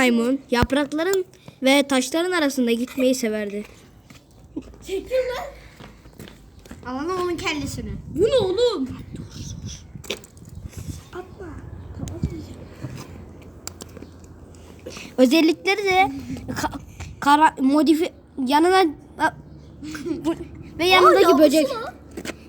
maymun yaprakların ve taşların arasında gitmeyi severdi. Çekil lan. Alalım onun kellesini. Bu ne oğlum? Özellikleri de ka- kara modifi yanına bu- ve yanındaki yavrusu böcek mu?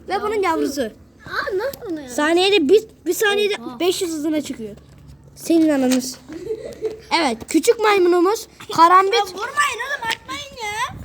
ve bunun yavrusu. Aa nasıl onu ya? Saniyede bir, bir saniyede 500 hızına çıkıyor. Senin ananız. Evet küçük maymunumuz karambit. Vurmayın oğlum atmayın ya.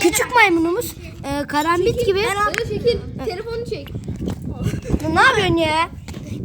Küçük maymunumuz e, karambit gibi. Hadi çekil. Telefonu çek. Ne yapıyorsun ya?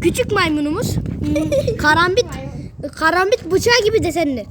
Küçük maymunumuz hmm, karambit karambit bıçağı gibi desenli.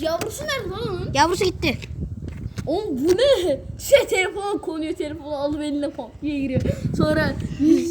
Yavrusu nerede lan onun? Yavrusu gitti. Oğlum bu ne? Şey telefona konuyor telefonu alıp eline pat diye giriyor. Sonra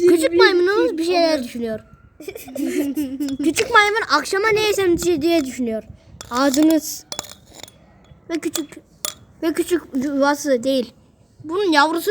Küçük maymunumuz bir şeyler düşünüyor. küçük maymun akşama ne yesem diye düşünüyor. Ağzınız ve küçük ve küçük yuvası değil. Bunun yavrusu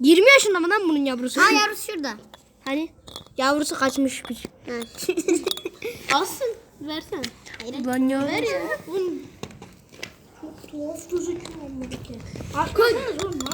20 yaşında mı lan bunun yavrusu? Ha yavrusu şurada. Hani yavrusu kaçmış küçük. Alsın. Versen. Ben ya. Ver ya.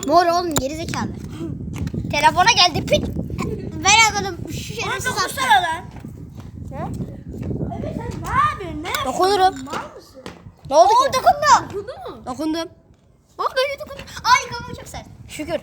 Mor oğlum geri zekalı. Telefona geldi pit. Ver oğlum şu şerefsiz attı. Dokunurum. Ne oldu Oo ki? dokundu. Bunu mu? Dokundum. Oo böyle dokundu. Ay kafam çok sert. Şükür.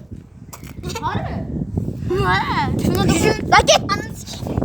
Harbi. Şunu düşün. Lan git. Ananı sikeyim.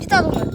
Git al onu.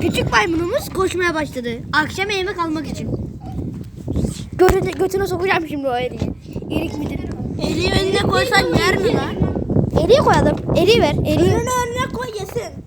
Küçük maymunumuz koşmaya başladı. Akşam yemek almak için. Götüne, götüne sokacağım şimdi o eriği. Erik midir? Eliyi önüne koysan yer mi lan? Eriği koyalım. Eriği ver. Eriği. önüne koy yesin.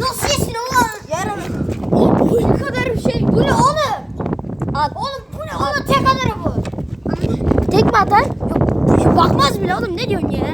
Nasıl yesin oğlum? Yer onu. Bu kadar bir şey. Bu ne oğlum? Al. Oğlum bu ne oğlum tek kamera bu. Tek mi atar? Yok. Bakmaz bile oğlum ne diyorsun ya?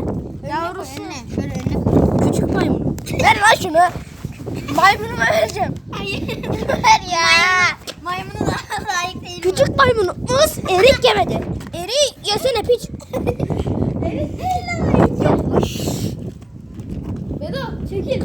Yavrusu. Önüne şöyle önüne koy. Küçük maymun. ver lan şunu. Maymunumu vereceğim. Hayır. Ver ya. Maymunu da layık değil. Küçük maymunumuz erik yemedi. Eriği yesene piç. Vedat çekil.